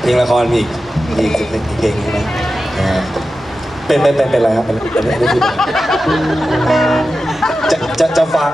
เพลงละครมีอีกมีอีกอีกเพลงใช่ไหมนะฮะเป็นเป็นเป็นเป็นอะไรครับเป็นเป็นเป็นเป็นจะจะจะฟัง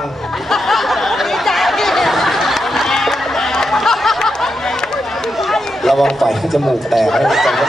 ระวังไฟจมูกแตกให้จำไว้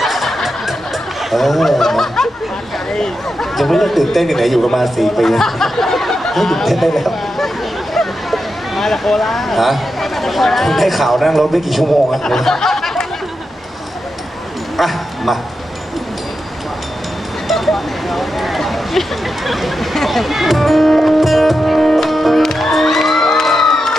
เออนะยังไม่เลิกตื่นเต้นอีกไหนอยู่กันมาสี่ปีไม่ตื่นเต้นได้แล้วมาจากโคราชฮะได้ข่าวนั่งรถไม่กี่ชั่วโมงอะ อะมา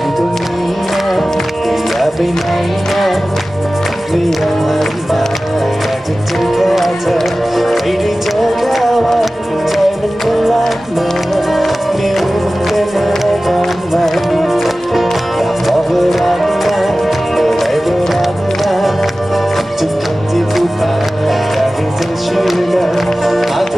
อยู่ตร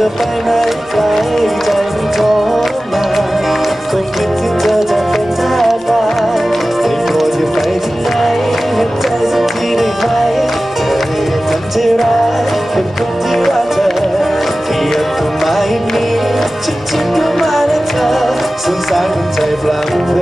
อไปไหนไกลใจมันทรมานคงคิดที่เธอจะเป็นท่าตายได้โปรดอย่าไปที่ไหนเห็นใจสักทีได้ไหมเธออย่าทำใจร้ายเป็นคนที่รักเธอเพียงเข้ามาอย่างนี้ฉันจิบเข้ามานะเธอสงสารคนใจเปล่าเธอ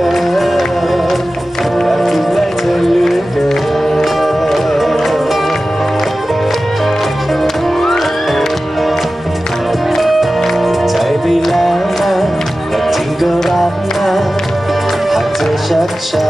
ากเธอชักช้า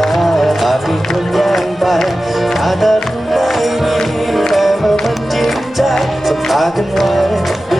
อาจมีคนแย่งไปอาจจะรู้ไม่ดีแต่เมื่อมันจริงใจสบตากันไว้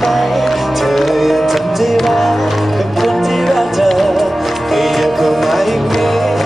ได้ไหมเธออย่าทำใจร้ายกับคนที่รักเธอให้อย่าเข้ามาอีกนิด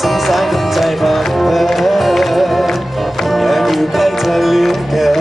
สงสารคนใจพังเพออยากอยู่ใกล้เธอเหลือเกิน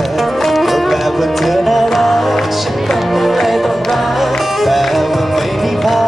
ก็แบบว่าเธอน่ารักฉันต้องอะไรต้องรักแต่ว่าไม่มีพา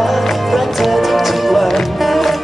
รักเธอทุกๆวัน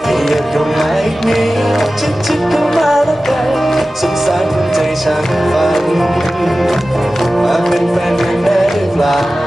ให้อย่าเข้ามาอีกนิดชิดชิดเข้ามาแล้วกันสงสารคนใจฉันฝัน มาเป็นแฟนกันได้หรือเปล่า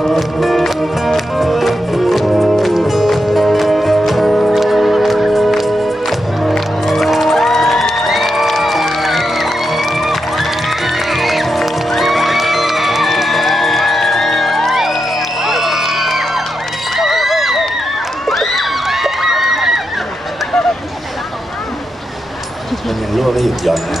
มันยังรั่วไม่หยุดหย่อนนะ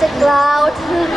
จะกล่าวถึง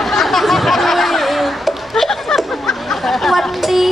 วันดี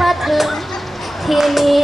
มาถึงที่นี่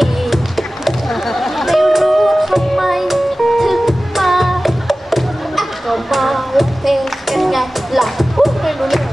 ไม่รู้ทำไมถึงมาอะก็มาร้องเพลงกันไงล่ะพูดไม่รู้เรื่อง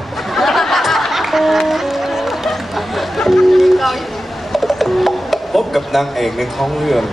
พบกับนางเอกในท้องเรื่อง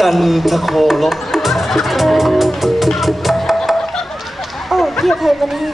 จันทโคลบ โอ้เทียบไทยมานี่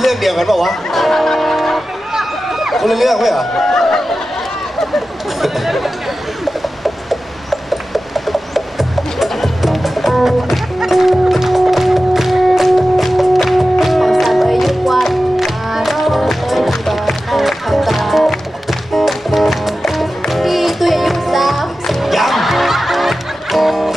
เรื่องเดียวกันเปล่าวะคนละเรื่องไหมเหรอ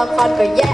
ละครก็แยะ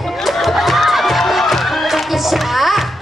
อิจฉา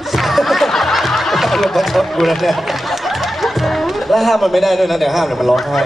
อิจฉาเอาลงมาชดกูแล้วเนี่ยแล้วห้ามมันไม่ได้ด้วยนะเดี๋ยวห้ามเดี๋ยวมันร้องไห้